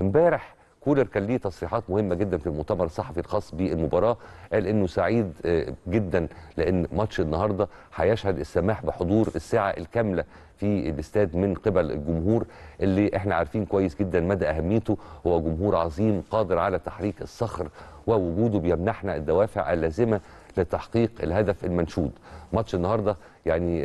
امبارح كولر كان ليه تصريحات مهمة جدا في المؤتمر الصحفي الخاص بالمباراة. قال إنه سعيد آه، جدا لأن ماتش النهارده هيشهد السماح بحضور الساعة الكاملة في الاستاد من قبل الجمهور اللي إحنا عارفين كويس جدا مدى أهميته. هو جمهور عظيم قادر على تحريك الصخر ووجوده بيمنحنا الدوافع اللازمة لتحقيق الهدف المنشود. ماتش النهارده يعني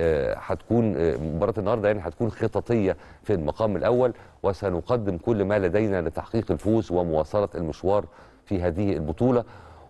آه، هتكون آه، مباراة النهارده يعني هتكون خططية في المقام الأول وسنقدم كل ما لدينا لتحقيق الفوز ومواصلة المشوار في هذه البطولة.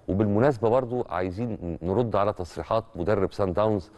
وبالمناسبة برضو عايزين نرد على تصريحات مدرب سان داونز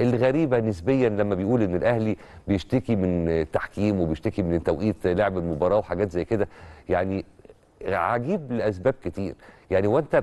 الغريبة نسبيا لما بيقول إن الأهلي بيشتكي من التحكيم وبيشتكي من توقيت لعب المباراة وحاجات زي كده. يعني عجيب لأسباب كتير. يعني وأنت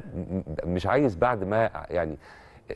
مش عايز بعد ما يعني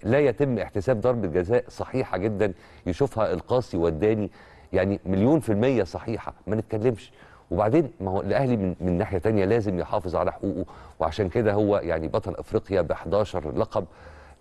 لا يتم احتساب ضربة جزاء صحيحة جدا يشوفها القاسي والداني يعني مليون في المية صحيحة ما نتكلمش. وبعدين ما هو الاهلي من, من ناحية تانية لازم يحافظ على حقوقه. وعشان كده هو يعني بطل أفريقيا ب 11 لقب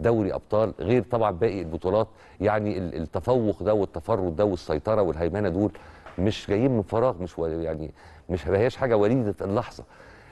دوري أبطال غير طبعا باقي البطولات. يعني ال- التفوق ده والتفرد ده والسيطرة والهيمنة دول مش جايين من فراغ مش يعني مش هياش حاجة وليدة اللحظة.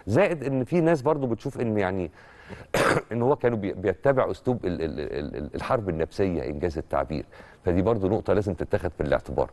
زائد إن في ناس برضو بتشوف إن يعني إن هو كانوا بي- بيتبع أسلوب ال- ال- ال- الحرب النفسية إنجاز التعبير. فدي برضو نقطة لازم تتاخد في الاعتبار.